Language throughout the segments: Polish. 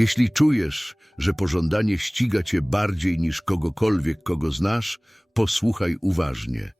Jeśli czujesz, że pożądanie ściga cię bardziej niż kogokolwiek, kogo znasz, posłuchaj uważnie.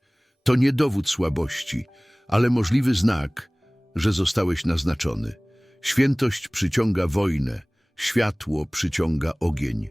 To nie dowód słabości, ale możliwy znak, że zostałeś naznaczony. Świętość przyciąga wojnę, światło przyciąga ogień,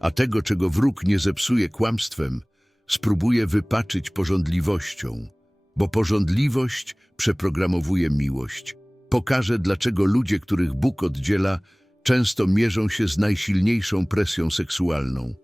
a tego, czego wróg nie zepsuje kłamstwem, spróbuje wypaczyć porządliwością, bo porządliwość przeprogramowuje miłość. Pokaże, dlaczego ludzie, których Bóg oddziela, często mierzą się z najsilniejszą presją seksualną.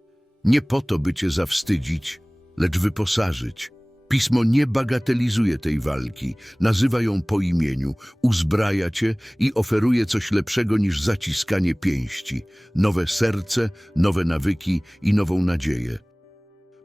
Nie po to, by cię zawstydzić, lecz wyposażyć. Pismo nie bagatelizuje tej walki, nazywa ją po imieniu, uzbraja cię i oferuje coś lepszego niż zaciskanie pięści, nowe serce, nowe nawyki i nową nadzieję.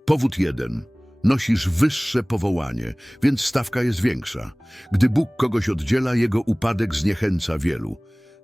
Powód jeden. Nosisz wyższe powołanie, więc stawka jest większa. Gdy Bóg kogoś oddziela, jego upadek zniechęca wielu.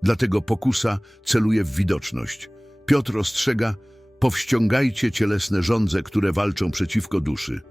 Dlatego pokusa celuje w widoczność. Piotr ostrzega, powściągajcie cielesne żądze, które walczą przeciwko duszy.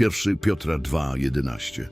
1 Piotra 2:11.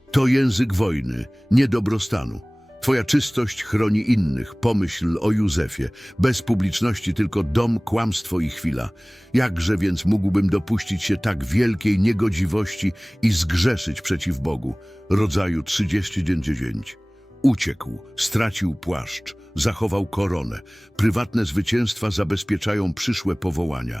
To język wojny, nie dobrostanu. Twoja czystość chroni innych. Pomyśl o Józefie. Bez publiczności tylko dom, kłamstwo i chwila. Jakże więc mógłbym dopuścić się tak wielkiej niegodziwości i zgrzeszyć przeciw Bogu? Rodzaju 39. Uciekł, stracił płaszcz, zachował koronę. Prywatne zwycięstwa zabezpieczają przyszłe powołania.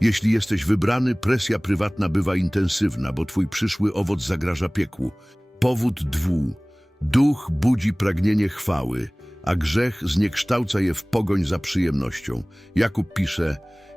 Jeśli jesteś wybrany, presja prywatna bywa intensywna, bo twój przyszły owoc zagraża piekłu. Powód dwu. Duch budzi pragnienie chwały, a grzech zniekształca je w pogoń za przyjemnością. Jakub pisze,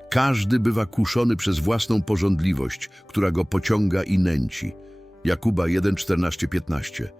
każdy bywa kuszony przez własną porządliwość, która go pociąga i nęci. Jakuba 1, 14, 15.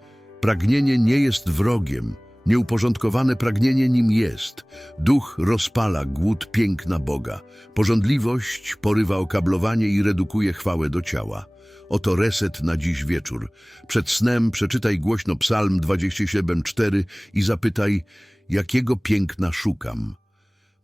Pragnienie nie jest wrogiem, nieuporządkowane pragnienie nim jest. Duch rozpala głód piękna Boga. Porządliwość porywa okablowanie i redukuje chwałę do ciała. Oto reset na dziś wieczór. Przed snem przeczytaj głośno psalm 27,4 i zapytaj, jakiego piękna szukam.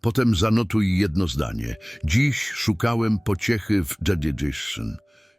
Potem zanotuj jedno zdanie. Dziś szukałem pociechy w dedication.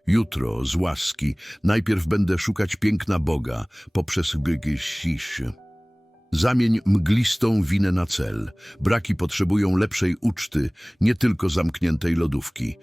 Jutro z łaski. Najpierw będę szukać piękna Boga poprzez gygysisz. Zamień mglistą winę na cel. Braki potrzebują lepszej uczty, nie tylko zamkniętej lodówki.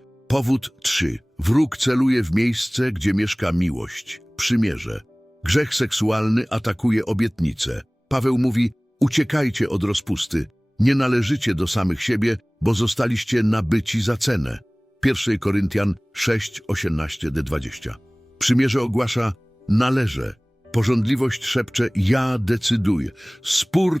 Powód 3. Wróg celuje w miejsce, gdzie mieszka miłość. Przymierze. Grzech seksualny atakuje obietnicę. Paweł mówi, uciekajcie od rozpusty. Nie należycie do samych siebie, bo zostaliście nabyci za cenę. 1 Koryntian 6, 18-20. Przymierze ogłasza, należę. Porządliwość szepcze, ja decyduję. Spór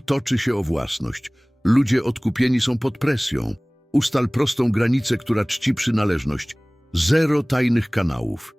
toczy się o własność. Ludzie odkupieni są pod presją. Ustal prostą granicę, która czci przynależność. Zero tajnych kanałów.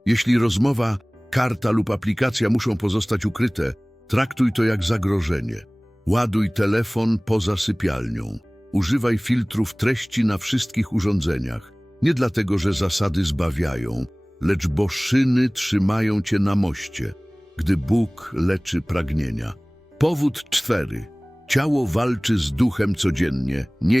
Jeśli rozmowa, karta lub aplikacja muszą pozostać ukryte, traktuj to jak zagrożenie. Ładuj telefon poza sypialnią. Używaj filtrów treści na wszystkich urządzeniach. Nie dlatego, że zasady zbawiają, lecz bo szyny trzymają cię na moście, gdy Bóg leczy pragnienia. Powód cztery. Ciało walczy z duchem codziennie, nie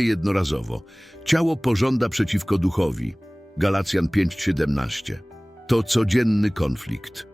jednorazowo. Ciało pożąda przeciwko duchowi. Galacjan 5:17. To codzienny konflikt.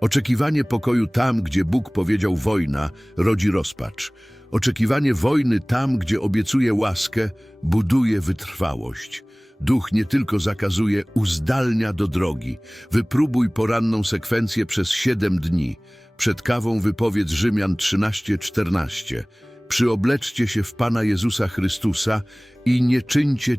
Oczekiwanie pokoju tam, gdzie Bóg powiedział wojna, rodzi rozpacz. Oczekiwanie wojny tam, gdzie obiecuje łaskę, buduje wytrwałość. Duch nie tylko zakazuje, uzdalnia do drogi. Wypróbuj poranną sekwencję przez siedem dni. Przed kawą wypowiedz Rzymian 13:14. Przyobleczcie się w Pana Jezusa Chrystusa i nie czyńcie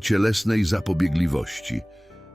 cielesnej zapobiegliwości.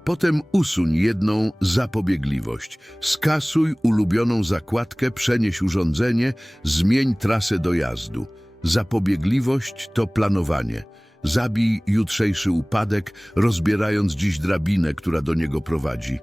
Potem usuń jedną zapobiegliwość. Skasuj ulubioną zakładkę, przenieś urządzenie, zmień trasę dojazdu. Zapobiegliwość to planowanie. Zabij jutrzejszy upadek, rozbierając dziś drabinę, która do niego prowadzi.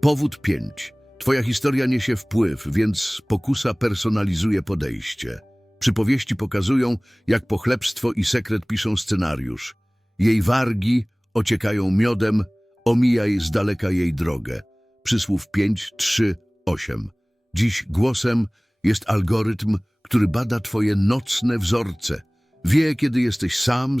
Powód 5. Twoja historia niesie wpływ, więc pokusa personalizuje podejście. Przypowieści pokazują, jak pochlebstwo i sekret piszą scenariusz. Jej wargi ociekają miodem, omijaj z daleka jej drogę. Przysłów 5, 3, 8. Dziś głosem jest algorytm, który bada twoje nocne wzorce. Wie, kiedy jesteś sam,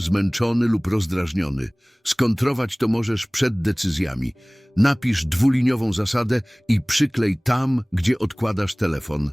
zmęczony lub rozdrażniony. Skontrować to możesz przed decyzjami. Napisz dwuliniową zasadę i przyklej tam, gdzie odkładasz telefon.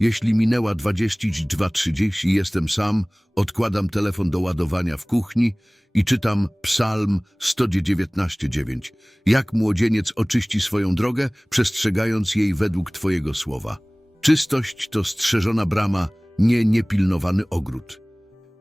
Jeśli minęła 22.30 i jestem sam, odkładam telefon do ładowania w kuchni i czytam Psalm 119:9. Jak młodzieniec oczyści swoją drogę, przestrzegając jej według Twojego słowa. Czystość to strzeżona brama, nie niepilnowany ogród.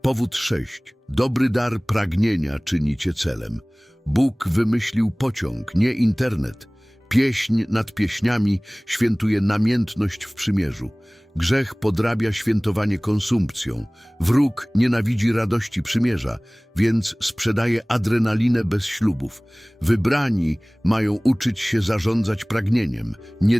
Powód 6. Dobry dar pragnienia czynicie celem. Bóg wymyślił pociąg, nie internet. Pieśń nad pieśniami świętuje namiętność w przymierzu. Grzech podrabia świętowanie konsumpcją. Wróg nienawidzi radości przymierza, więc sprzedaje adrenalinę bez ślubów. Wybrani mają uczyć się zarządzać pragnieniem, nie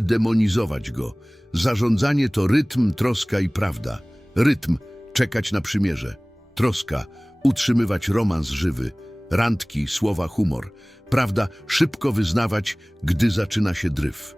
demonizować go. Zarządzanie to rytm, troska i prawda. Rytm czekać na przymierze. Troska utrzymywać romans żywy. Randki, słowa, humor. Prawda szybko wyznawać, gdy zaczyna się dryf.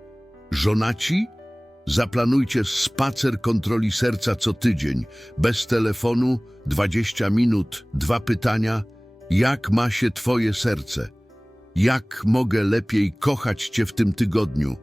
Żonaci? Zaplanujcie spacer kontroli serca co tydzień. Bez telefonu, 20 minut, dwa pytania. Jak ma się twoje serce? Jak mogę lepiej kochać cię w tym tygodniu?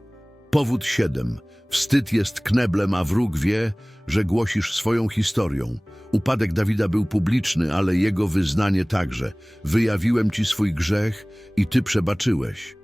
Powód 7. Wstyd jest kneblem, a wróg wie, że głosisz swoją historią. Upadek Dawida był publiczny, ale jego wyznanie także. Wyjawiłem ci swój grzech i ty przebaczyłeś.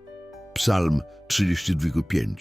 Psalm 32,5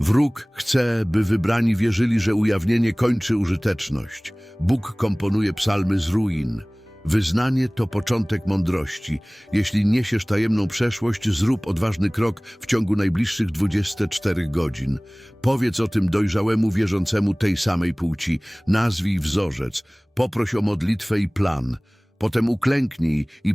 Wróg chce, by wybrani wierzyli, że ujawnienie kończy użyteczność. Bóg komponuje psalmy z ruin. Wyznanie to początek mądrości. Jeśli niesiesz tajemną przeszłość, zrób odważny krok w ciągu najbliższych 24 godzin. Powiedz o tym dojrzałemu wierzącemu tej samej płci. Nazwij wzorzec. Poproś o modlitwę i plan. Potem uklęknij i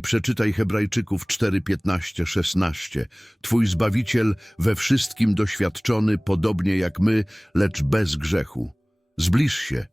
przeczytaj Hebrajczyków 4, 15, 16. Twój Zbawiciel we wszystkim doświadczony, podobnie jak my, lecz bez grzechu. Zbliż się,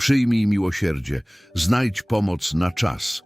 przyjmij miłosierdzie, znajdź pomoc na czas.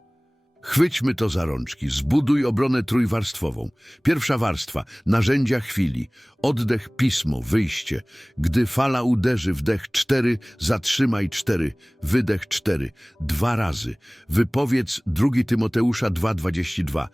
Chwyćmy to za rączki, zbuduj obronę trójwarstwową. Pierwsza warstwa, narzędzia chwili, oddech, pismo, wyjście. Gdy fala uderzy, wdech cztery, zatrzymaj cztery, wydech cztery, dwa razy. Wypowiedz 2 Tymoteusza 2,22.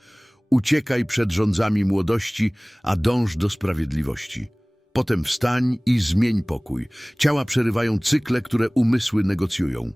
Uciekaj przed rządzami młodości, a dąż do sprawiedliwości. Potem wstań i zmień pokój. Ciała przerywają cykle, które umysły negocjują.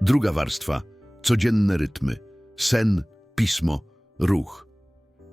Druga warstwa, codzienne rytmy. Sen, pismo, ruch.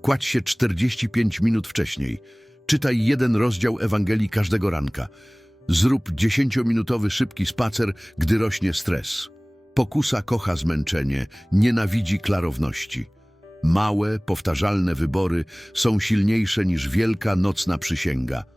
Kładź się 45 minut wcześniej. Czytaj jeden rozdział Ewangelii każdego ranka. Zrób 10-minutowy szybki spacer, gdy rośnie stres. Pokusa kocha zmęczenie, nienawidzi klarowności. Małe, powtarzalne wybory są silniejsze niż wielka nocna przysięga.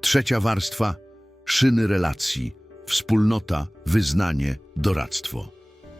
Trzecia warstwa szyny relacji, wspólnota, wyznanie, doradztwo.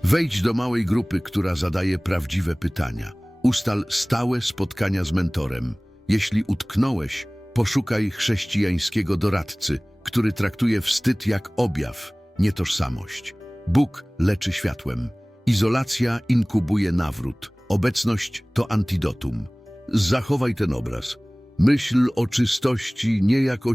Wejdź do małej grupy, która zadaje prawdziwe pytania. Ustal stałe spotkania z mentorem. Jeśli utknąłeś, poszukaj chrześcijańskiego doradcy, który traktuje wstyd jak objaw, nie tożsamość. Bóg leczy światłem. Izolacja inkubuje nawrót. Obecność to antidotum. Zachowaj ten obraz. Myśl o czystości nie jak o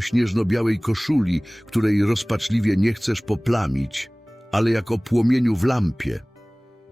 śnieżno-białej koszuli, której rozpaczliwie nie chcesz poplamić, ale jak o płomieniu w lampie.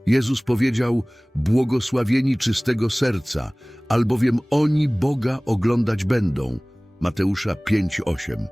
Jezus powiedział, błogosławieni czystego serca, albowiem oni Boga oglądać będą. Mateusza 5,8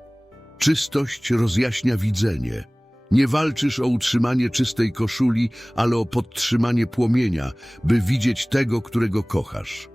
Czystość rozjaśnia widzenie. Nie walczysz o utrzymanie czystej koszuli, ale o podtrzymanie płomienia, by widzieć tego, którego kochasz.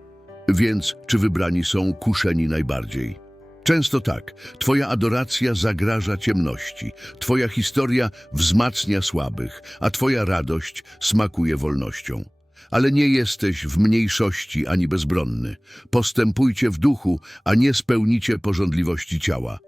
Więc czy wybrani są kuszeni najbardziej? Często tak. Twoja adoracja zagraża ciemności, Twoja historia wzmacnia słabych, a Twoja radość smakuje wolnością. Ale nie jesteś w mniejszości ani bezbronny. Postępujcie w duchu, a nie spełnicie porządliwości ciała.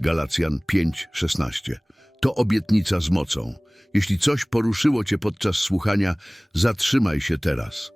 Galacjan 5:16. To obietnica z mocą. Jeśli coś poruszyło cię podczas słuchania, zatrzymaj się teraz.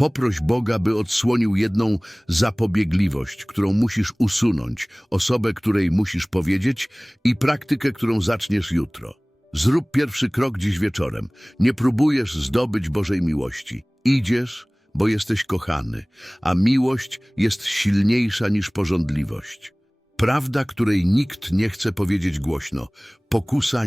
Poproś Boga, by odsłonił jedną zapobiegliwość, którą musisz usunąć, osobę, której musisz powiedzieć i praktykę, którą zaczniesz jutro. Zrób pierwszy krok dziś wieczorem. Nie próbujesz zdobyć Bożej miłości. Idziesz, bo jesteś kochany, a miłość jest silniejsza niż pożądliwość. Prawda, której nikt nie chce powiedzieć głośno. Pokusa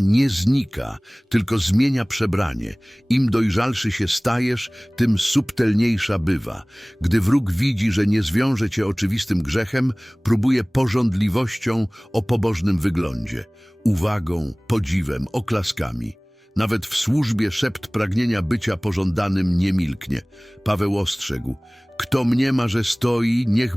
nie znika, tylko zmienia przebranie. Im dojrzalszy się stajesz, tym subtelniejsza bywa. Gdy wróg widzi, że nie zwiąże cię oczywistym grzechem, próbuje porządliwością o pobożnym wyglądzie, uwagą, podziwem, oklaskami. Nawet w służbie szept pragnienia bycia pożądanym nie milknie. Paweł ostrzegł, kto mniema, że stoi, niech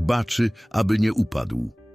baczy, aby nie upadł.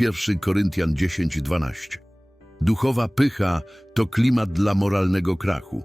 1 Koryntian 10:12. Duchowa pycha to klimat dla moralnego krachu.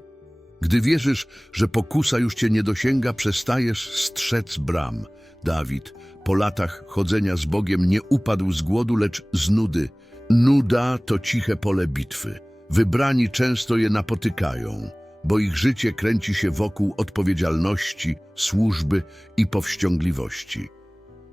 Gdy wierzysz, że pokusa już cię nie dosięga, przestajesz strzec bram. Dawid po latach chodzenia z Bogiem nie upadł z głodu, lecz z nudy. Nuda to ciche pole bitwy. Wybrani często je napotykają, bo ich życie kręci się wokół odpowiedzialności, służby i powściągliwości.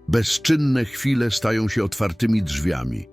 Bezczynne chwile stają się otwartymi drzwiami.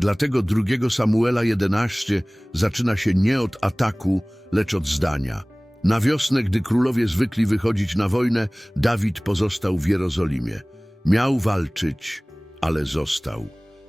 Dlatego 2 Samuela 11 zaczyna się nie od ataku, lecz od zdania. Na wiosnę, gdy królowie zwykli wychodzić na wojnę, Dawid pozostał w Jerozolimie. Miał walczyć, ale został.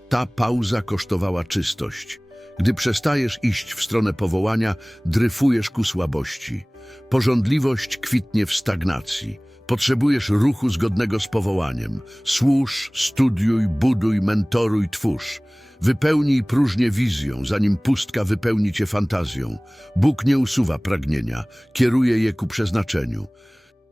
Ta pauza kosztowała czystość. Gdy przestajesz iść w stronę powołania, dryfujesz ku słabości. Porządliwość kwitnie w stagnacji. Potrzebujesz ruchu zgodnego z powołaniem. Służ, studiuj, buduj, mentoruj, twórz. Wypełnij próżnię wizją, zanim pustka wypełni cię fantazją. Bóg nie usuwa pragnienia, kieruje je ku przeznaczeniu.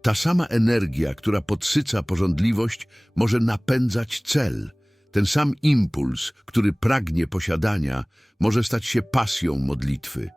Ta sama energia, która podsyca porządliwość, może napędzać cel. Ten sam impuls, który pragnie posiadania, może stać się pasją modlitwy.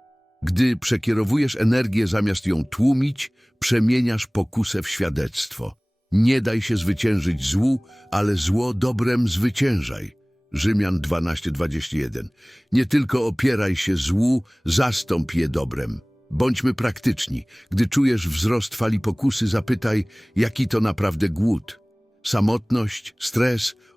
Gdy przekierowujesz energię zamiast ją tłumić, przemieniasz pokusę w świadectwo. Nie daj się zwyciężyć złu, ale zło dobrem zwyciężaj. Rzymian 12:21. Nie tylko opieraj się złu, zastąp je dobrem. Bądźmy praktyczni. Gdy czujesz wzrost fali pokusy, zapytaj, jaki to naprawdę głód. Samotność, stres,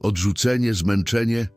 odrzucenie, zmęczenie.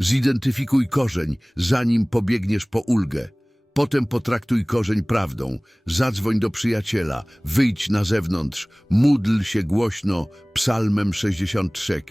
Zidentyfikuj korzeń, zanim pobiegniesz po ulgę. Potem potraktuj korzeń prawdą. Zadzwoń do przyjaciela, wyjdź na zewnątrz, módl się głośno psalmem 63.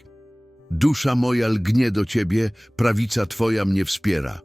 Dusza moja lgnie do Ciebie, prawica Twoja mnie wspiera.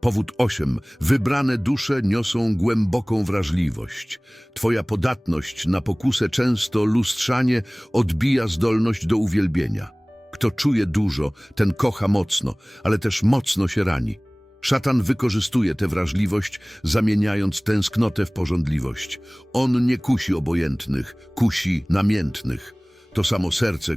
Powód 8. Wybrane dusze niosą głęboką wrażliwość. Twoja podatność na pokusę często lustrzanie odbija zdolność do uwielbienia. Kto czuje dużo, ten kocha mocno, ale też mocno się rani. Szatan wykorzystuje tę wrażliwość, zamieniając tęsknotę w porządliwość. On nie kusi obojętnych, kusi namiętnych. To samo serce,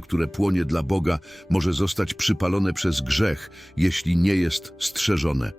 które płonie dla Boga, może zostać przypalone przez grzech, jeśli nie jest strzeżone.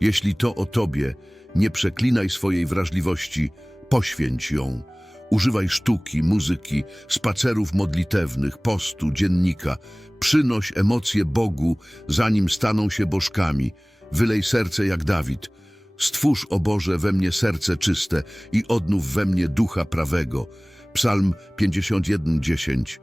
Jeśli to o Tobie, nie przeklinaj swojej wrażliwości, poświęć ją. Używaj sztuki, muzyki, spacerów modlitewnych, postu, dziennika. Przynoś emocje Bogu, zanim staną się bożkami. Wylej serce jak Dawid. Stwórz, o Boże, we mnie serce czyste i odnów we mnie ducha prawego. Psalm 51:10.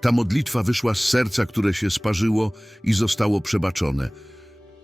Ta modlitwa wyszła z serca, które się sparzyło i zostało przebaczone.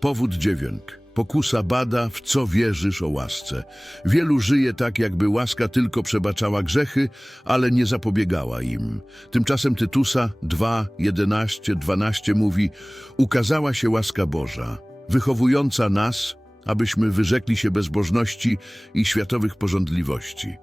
Powód dziewięć. Pokusa bada, w co wierzysz o łasce. Wielu żyje tak, jakby łaska tylko przebaczała grzechy, ale nie zapobiegała im. Tymczasem Tytusa 2, 11, 12 mówi Ukazała się łaska Boża, wychowująca nas, abyśmy wyrzekli się bezbożności i światowych porządliwości.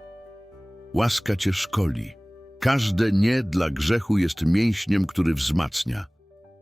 Łaska cię szkoli. Każde nie dla grzechu jest mięśniem, który wzmacnia.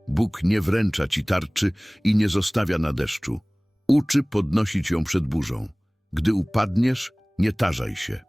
Bóg nie wręcza ci tarczy i nie zostawia na deszczu. Uczy podnosić ją przed burzą. Gdy upadniesz, nie tarzaj się.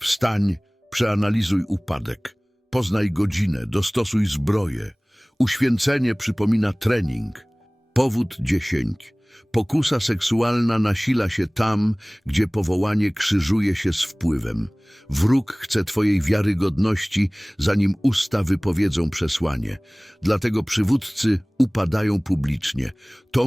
Wstań, przeanalizuj upadek. Poznaj godzinę, dostosuj zbroję. Uświęcenie przypomina trening. Powód 10. Pokusa seksualna nasila się tam, gdzie powołanie krzyżuje się z wpływem. Wróg chce Twojej wiarygodności, zanim usta wypowiedzą przesłanie. Dlatego przywódcy upadają publicznie. To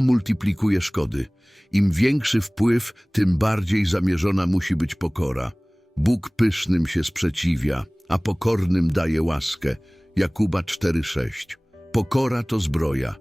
multiplikuje szkody. Im większy wpływ, tym bardziej zamierzona musi być pokora. Bóg pysznym się sprzeciwia, a pokornym daje łaskę. Jakuba 4,6 Pokora to zbroja.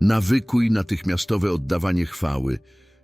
Nawykuj natychmiastowe oddawanie chwały.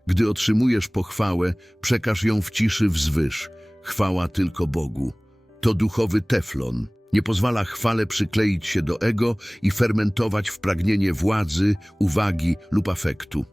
Gdy otrzymujesz pochwałę, przekaż ją w ciszy wzwyż. Chwała tylko Bogu. To duchowy teflon. Nie pozwala chwale przykleić się do ego i fermentować w pragnienie władzy, uwagi lub afektu.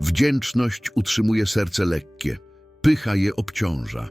Wdzięczność utrzymuje serce lekkie, pycha je obciąża.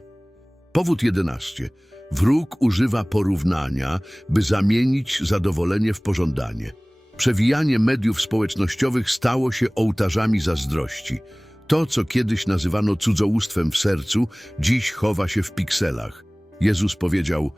Powód 11. Wróg używa porównania, by zamienić zadowolenie w pożądanie. Przewijanie mediów społecznościowych stało się ołtarzami zazdrości. To, co kiedyś nazywano cudzołóstwem w sercu, dziś chowa się w pikselach. Jezus powiedział,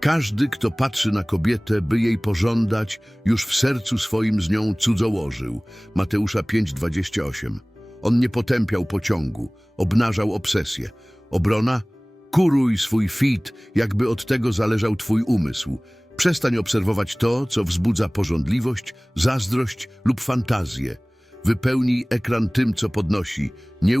każdy, kto patrzy na kobietę, by jej pożądać, już w sercu swoim z nią cudzołożył. Mateusza 5,28. On nie potępiał pociągu, obnażał obsesję. Obrona? Kuruj swój fit, jakby od tego zależał twój umysł. Przestań obserwować to, co wzbudza pożądliwość, zazdrość lub fantazję. Wypełnij ekran tym, co podnosi, nie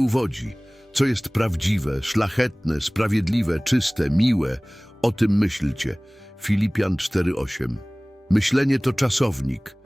uwodzi. Co jest prawdziwe, szlachetne, sprawiedliwe, czyste, miłe, o tym myślcie. Filipian 4:8. Myślenie to czasownik.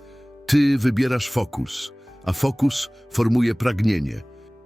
Ty wybierasz fokus, a fokus formuje pragnienie.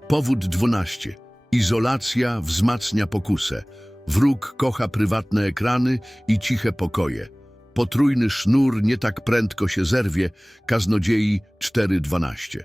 Powód 12. Izolacja wzmacnia pokusę. Wróg kocha prywatne ekrany i ciche pokoje. Potrójny sznur nie tak prędko się zerwie, kaznodziei 4.12.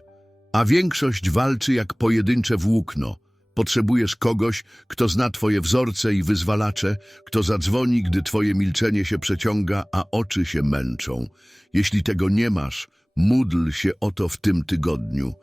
A większość walczy jak pojedyncze włókno. Potrzebujesz kogoś, kto zna twoje wzorce i wyzwalacze, kto zadzwoni, gdy twoje milczenie się przeciąga, a oczy się męczą. Jeśli tego nie masz, módl się o to w tym tygodniu.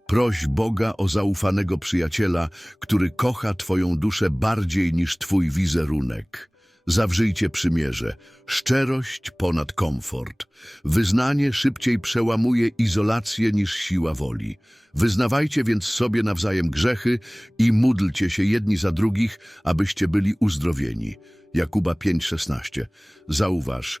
Proś Boga o zaufanego przyjaciela, który kocha twoją duszę bardziej niż twój wizerunek. Zawrzyjcie przymierze. Szczerość ponad komfort. Wyznanie szybciej przełamuje izolację niż siła woli. Wyznawajcie więc sobie nawzajem grzechy i módlcie się jedni za drugich, abyście byli uzdrowieni. Jakuba 5,16. Zauważ,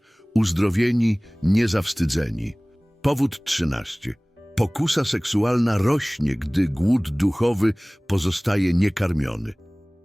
uzdrowieni, niezawstydzeni. Powód 13. Pokusa seksualna rośnie, gdy głód duchowy pozostaje niekarmiony.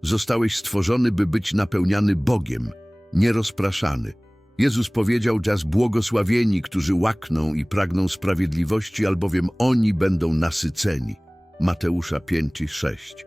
Zostałeś stworzony, by być napełniany Bogiem, nierozpraszany. Jezus powiedział, czas błogosławieni, którzy łakną i pragną sprawiedliwości, albowiem oni będą nasyceni. Mateusza 5 i 6.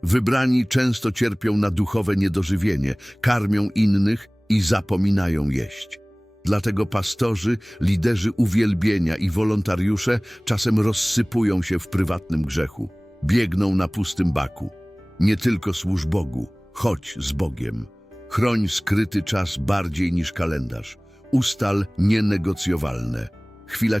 Wybrani często cierpią na duchowe niedożywienie, karmią innych i zapominają jeść. Dlatego pastorzy, liderzy uwielbienia i wolontariusze czasem rozsypują się w prywatnym grzechu, biegną na pustym baku. Nie tylko służ Bogu, chodź z Bogiem. Chroń skryty czas bardziej niż kalendarz. Ustal nienegocjowalne. Chwila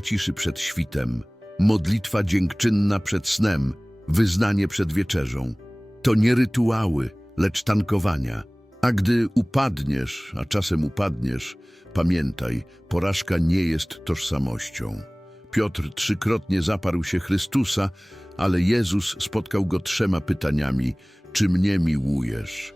ciszy przed świtem, modlitwa dziękczynna przed snem, wyznanie przed wieczerzą. To nie rytuały, lecz tankowania. A gdy upadniesz, a czasem upadniesz, pamiętaj, porażka nie jest tożsamością. Piotr trzykrotnie zaparł się Chrystusa, ale Jezus spotkał go trzema pytaniami: Czy mnie miłujesz?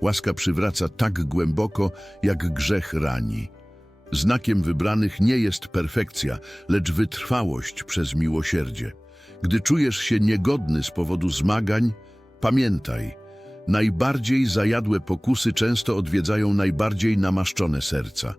Łaska przywraca tak głęboko, jak grzech rani. Znakiem wybranych nie jest perfekcja, lecz wytrwałość przez miłosierdzie. Gdy czujesz się niegodny z powodu zmagań, pamiętaj, najbardziej zajadłe pokusy często odwiedzają najbardziej namaszczone serca.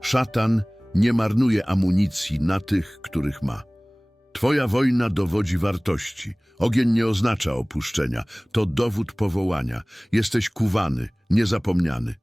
Szatan nie marnuje amunicji na tych, których ma. Twoja wojna dowodzi wartości. Ogień nie oznacza opuszczenia, to dowód powołania. Jesteś kuwany, niezapomniany.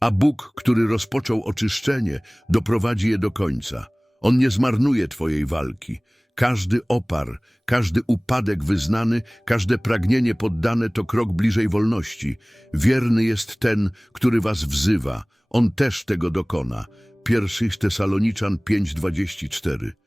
A Bóg, który rozpoczął oczyszczenie, doprowadzi je do końca. On nie zmarnuje Twojej walki. Każdy opar, każdy upadek wyznany, każde pragnienie poddane to krok bliżej wolności. Wierny jest ten, który Was wzywa. On też tego dokona. Pierwszych Tesaloniczan 5:24.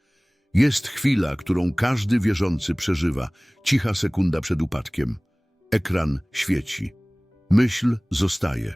Jest chwila, którą każdy wierzący przeżywa. Cicha sekunda przed upadkiem. Ekran świeci. Myśl zostaje.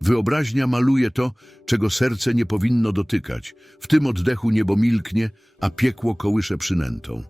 Wyobraźnia maluje to, czego serce nie powinno dotykać. W tym oddechu niebo milknie, a piekło kołysze przynętą.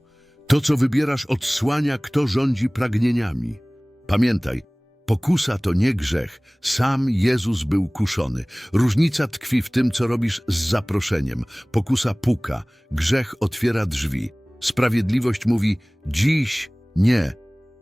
To, co wybierasz, odsłania, kto rządzi pragnieniami. Pamiętaj, pokusa to nie grzech. Sam Jezus był kuszony. Różnica tkwi w tym, co robisz z zaproszeniem. Pokusa puka, grzech otwiera drzwi. Sprawiedliwość mówi dziś nie,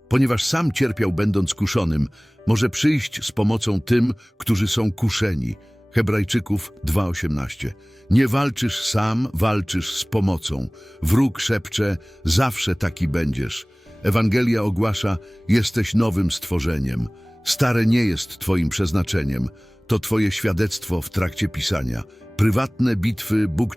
ponieważ sam cierpiał będąc kuszonym, może przyjść z pomocą tym, którzy są kuszeni. Hebrajczyków 2:18. Nie walczysz sam, walczysz z pomocą. Wróg szepcze, zawsze taki będziesz. Ewangelia ogłasza, jesteś nowym stworzeniem. Stare nie jest twoim przeznaczeniem. To twoje świadectwo w trakcie pisania. Prywatne bitwy Bóg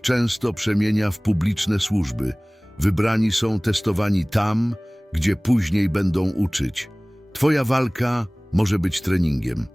często przemienia w publiczne służby. Wybrani są testowani tam, gdzie później będą uczyć. Twoja walka może być treningiem.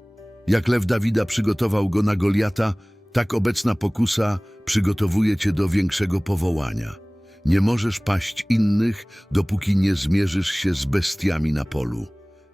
Jak lew Dawida przygotował go na Goliata, tak obecna pokusa przygotowuje cię do większego powołania. Nie możesz paść innych, dopóki nie zmierzysz się z bestiami na polu.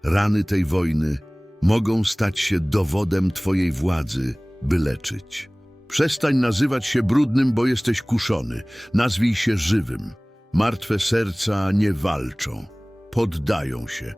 Rany tej wojny mogą stać się dowodem twojej władzy, by leczyć. Przestań nazywać się brudnym, bo jesteś kuszony. Nazwij się żywym. Martwe serca nie walczą, poddają się.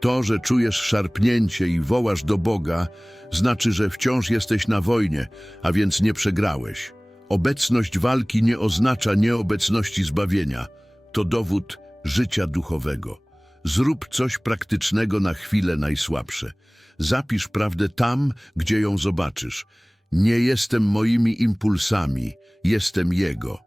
To, że czujesz szarpnięcie i wołasz do Boga, znaczy, że wciąż jesteś na wojnie, a więc nie przegrałeś. Obecność walki nie oznacza nieobecności zbawienia. To dowód życia duchowego. Zrób coś praktycznego na chwilę najsłabsze. Zapisz prawdę tam, gdzie ją zobaczysz. Nie jestem moimi impulsami, jestem Jego.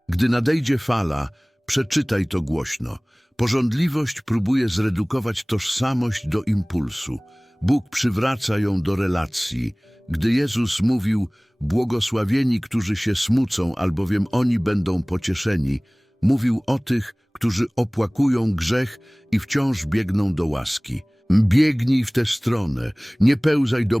Gdy nadejdzie fala, przeczytaj to głośno. Porządliwość próbuje zredukować tożsamość do impulsu. Bóg przywraca ją do relacji. Gdy Jezus mówił, błogosławieni, którzy się smucą, albowiem oni będą pocieszeni, mówił o tych, którzy opłakują grzech i wciąż biegną do łaski. Biegnij w tę stronę, nie pełzaj do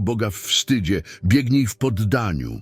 Boga w wstydzie, biegnij w poddaniu.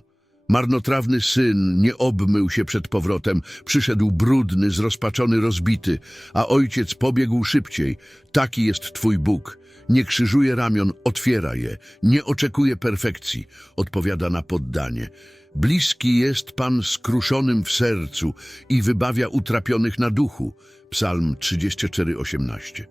Marnotrawny syn nie obmył się przed powrotem, przyszedł brudny, zrozpaczony, rozbity, a ojciec pobiegł szybciej. Taki jest twój Bóg. Nie krzyżuje ramion, otwiera je, nie oczekuje perfekcji, odpowiada na poddanie. Bliski jest Pan skruszonym w sercu i wybawia utrapionych na duchu. Psalm 34:18.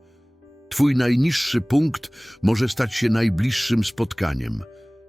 Twój najniższy punkt może stać się najbliższym spotkaniem.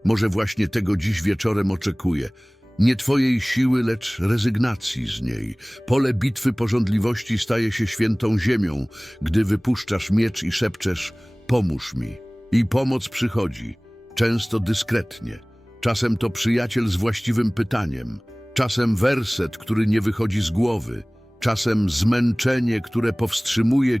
Może właśnie tego dziś wieczorem oczekuje. Nie twojej siły, lecz rezygnacji z niej. Pole bitwy porządliwości staje się świętą ziemią, gdy wypuszczasz miecz i szepczesz pomóż mi. I pomoc przychodzi, często dyskretnie. Czasem to przyjaciel z właściwym pytaniem, czasem werset, który nie wychodzi z głowy, czasem zmęczenie, które powstrzymuje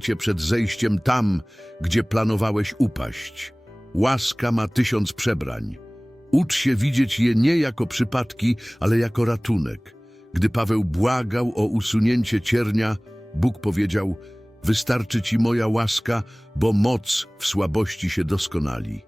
cię przed zejściem tam, gdzie planowałeś upaść. Łaska ma tysiąc przebrań. Ucz się widzieć je nie jako przypadki, ale jako ratunek. Gdy Paweł błagał o usunięcie ciernia, Bóg powiedział: Wystarczy ci moja łaska, bo moc w słabości się doskonali.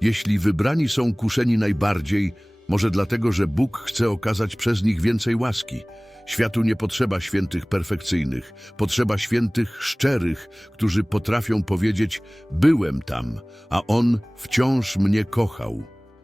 Jeśli wybrani są kuszeni najbardziej, może dlatego, że Bóg chce okazać przez nich więcej łaski. Światu nie potrzeba świętych perfekcyjnych, potrzeba świętych szczerych, którzy potrafią powiedzieć: Byłem tam, a On wciąż mnie kochał.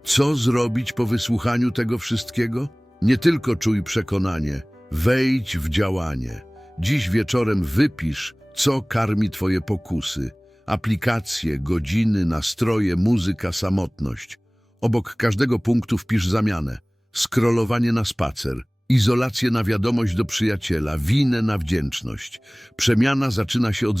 Co zrobić po wysłuchaniu tego wszystkiego? Nie tylko czuj przekonanie, wejdź w działanie. Dziś wieczorem wypisz, co karmi Twoje pokusy. Aplikacje, godziny, nastroje, muzyka, samotność. Obok każdego punktu wpisz zamianę. Skrolowanie na spacer, izolację na wiadomość do przyjaciela, winę na wdzięczność. Przemiana zaczyna się od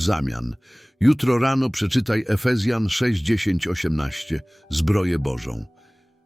zamian. Jutro rano przeczytaj Efezjan 6, 10, 18, zbroję Bożą.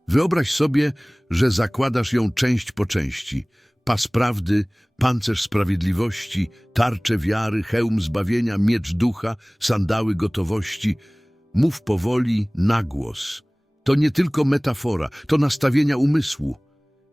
Wyobraź sobie, że zakładasz ją część po części. Pas prawdy, pancerz sprawiedliwości, tarcze wiary, hełm zbawienia, miecz ducha, sandały gotowości. Mów powoli, na głos. To nie tylko metafora, to nastawienia umysłu.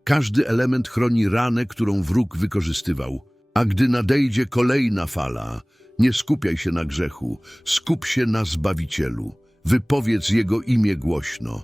Każdy element chroni ranę, którą wróg wykorzystywał. A gdy nadejdzie kolejna fala, nie skupiaj się na grzechu, skup się na Zbawicielu. Wypowiedz Jego imię głośno.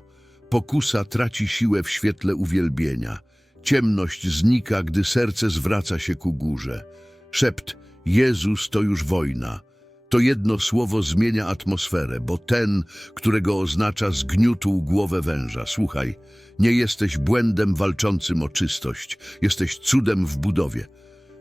Pokusa traci siłę w świetle uwielbienia. Ciemność znika, gdy serce zwraca się ku górze. Szept Jezus to już wojna. To jedno słowo zmienia atmosferę, bo ten, którego oznacza, zgniótł głowę węża. Słuchaj, nie jesteś błędem walczącym o czystość, jesteś cudem w budowie.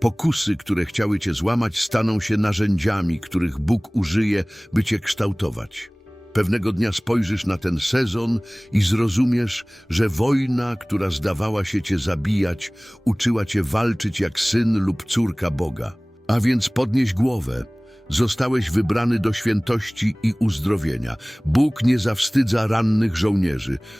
Pokusy, które chciały cię złamać, staną się narzędziami, których Bóg użyje, by cię kształtować. Pewnego dnia spojrzysz na ten sezon i zrozumiesz, że wojna, która zdawała się cię zabijać, uczyła cię walczyć jak syn lub córka Boga. A więc podnieś głowę. Zostałeś wybrany do świętości i uzdrowienia. Bóg nie zawstydza rannych żołnierzy,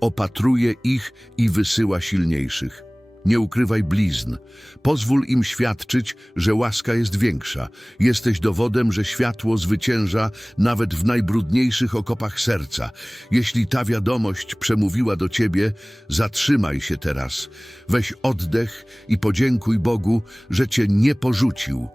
opatruje ich i wysyła silniejszych. Nie ukrywaj blizn. Pozwól im świadczyć, że łaska jest większa. Jesteś dowodem, że światło zwycięża nawet w najbrudniejszych okopach serca. Jeśli ta wiadomość przemówiła do ciebie, zatrzymaj się teraz. Weź oddech i podziękuj Bogu, że cię nie porzucił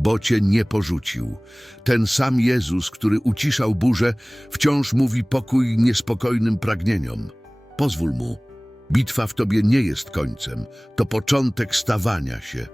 bo cię nie porzucił. Ten sam Jezus, który uciszał burzę, wciąż mówi pokój niespokojnym pragnieniom. Pozwól mu. Bitwa w tobie nie jest końcem, to początek stawania się.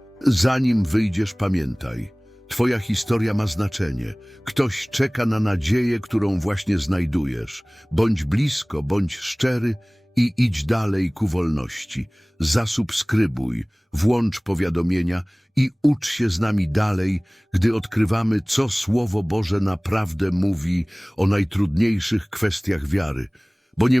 Zanim wyjdziesz, pamiętaj, twoja historia ma znaczenie. Ktoś czeka na nadzieję, którą właśnie znajdujesz. Bądź blisko, bądź szczery i idź dalej ku wolności. Zasubskrybuj, włącz powiadomienia i ucz się z nami dalej, gdy odkrywamy, co Słowo Boże naprawdę mówi o najtrudniejszych kwestiach wiary, bo nie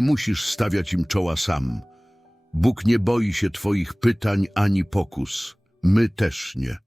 musisz stawiać im czoła sam. Bóg nie boi się Twoich pytań ani pokus. My też nie.